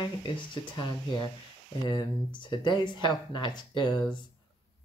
Hi, it's your time here. And today's health nut is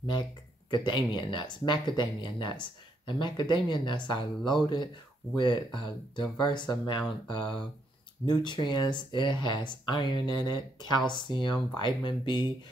macadamia nuts. Macadamia nuts. And macadamia nuts are loaded with a diverse amount of nutrients. It has iron in it, calcium, vitamin B,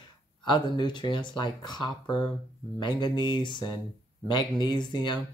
other nutrients like copper, manganese, and magnesium.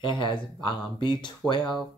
It has um, B12,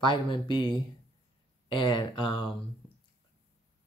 vitamin B, and um,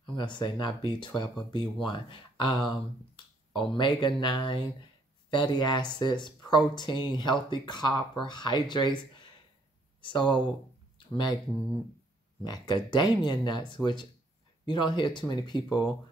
I'm going to say not B12, but B1. Um, omega 9, fatty acids, protein, healthy carbohydrates. So, mag- macadamia nuts, which you don't hear too many people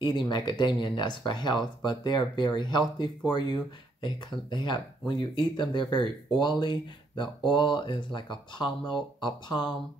eating macadamia nuts for health, but they're very healthy for you. They, they have when you eat them, they're very oily. The oil is like a palm a palm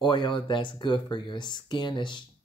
oil that's good for your skin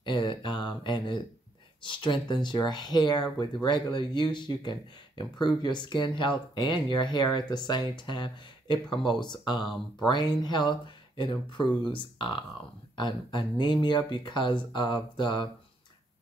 and, um, and it strengthens your hair with regular use. You can improve your skin health and your hair at the same time. It promotes um, brain health. It improves um, an anemia because of the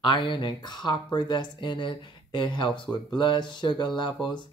iron and copper that's in it. It helps with blood sugar levels.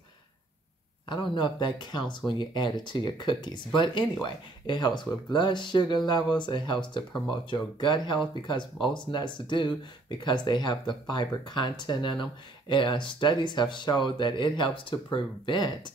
I don't know if that counts when you add it to your cookies, but anyway, it helps with blood sugar levels. It helps to promote your gut health because most nuts do because they have the fiber content in them. And studies have showed that it helps to prevent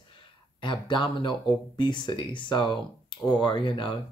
abdominal obesity. So, or, you know,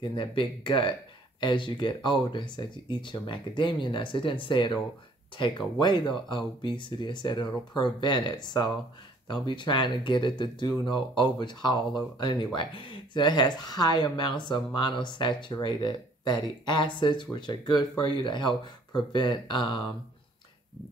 getting that big gut as you get older. So you eat your macadamia nuts. It didn't say it'll take away the obesity. It said it'll prevent it. So, don't be trying to get it to do no overhaul. Anyway, so it has high amounts of monosaturated fatty acids, which are good for you to help prevent um,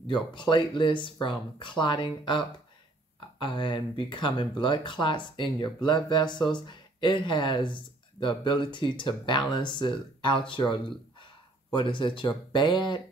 your platelets from clotting up and becoming blood clots in your blood vessels. It has the ability to balance out your, what is it, your bad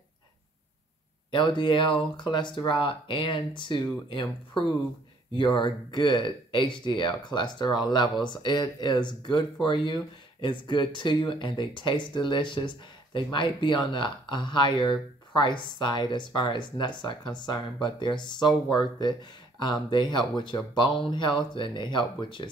LDL cholesterol and to improve your good HDL cholesterol levels. It is good for you, it's good to you, and they taste delicious. They might be on a, a higher price side as far as nuts are concerned, but they're so worth it. Um, they help with your bone health and they help with your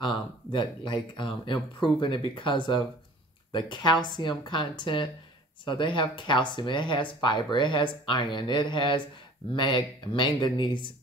um, that like um, improving it because of the calcium content. So they have calcium, it has fiber, it has iron, it has mag- manganese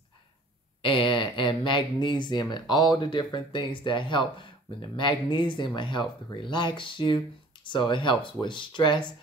and, and magnesium and all the different things that help. When the magnesium will help to relax you, so it helps with stress.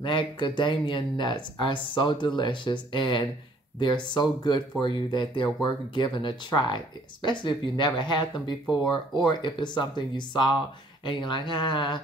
Macadamia nuts are so delicious and they're so good for you that they're worth giving a try, especially if you never had them before or if it's something you saw and you're like, ah,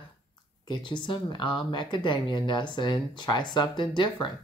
get you some um, macadamia nuts and try something different.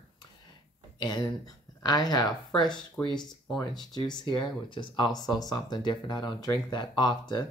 And I have fresh squeezed orange juice here, which is also something different. I don't drink that often,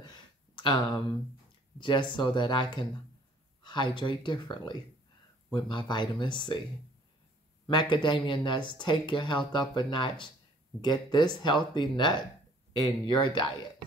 um, just so that I can hydrate differently with my vitamin C. Macadamia nuts take your health up a notch. Get this healthy nut in your diet.